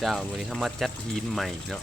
เจ้าวันนี้ทำมาจัดหินใหม่เนาะ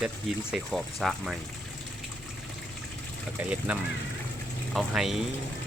จัดหินใส่ขอบสระใหม่แล้วก็เห็ดน้ำเอาไห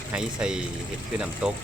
ไหใส่เห็ดคือน้ำตก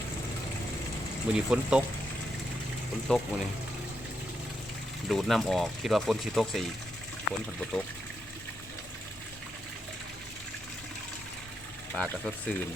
วันนี้ฝนตกฝนตกวันนี้ดูดน้ำออกคิดว่าฝนสิตกใส่ฝนฝนตกปลากระสดซื่น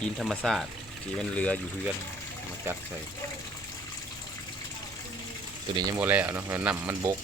หินธรรมชาติที่มันเรืออยู่เพื่อนมาจัดใส่ ตัวนี้ยังโมแล้วเนาะน้ำมันบก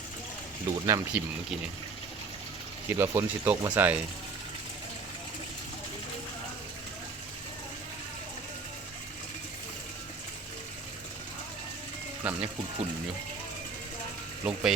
ดูดน้ำทิ่มเมื่อกี้นี่คิดว่าฝนสิตกมาใส่น้ำยังขุ่นๆอยู่ ลงไป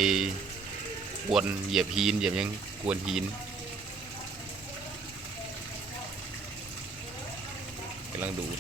กวนเหยียบหินเหยียบยังกวนหินกำลังดูด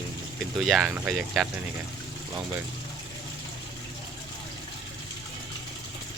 เป็นเป็นตัวอย่างนะพยากจัดนั่นี่กันลองเบิ่ง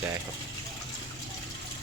ใจครับ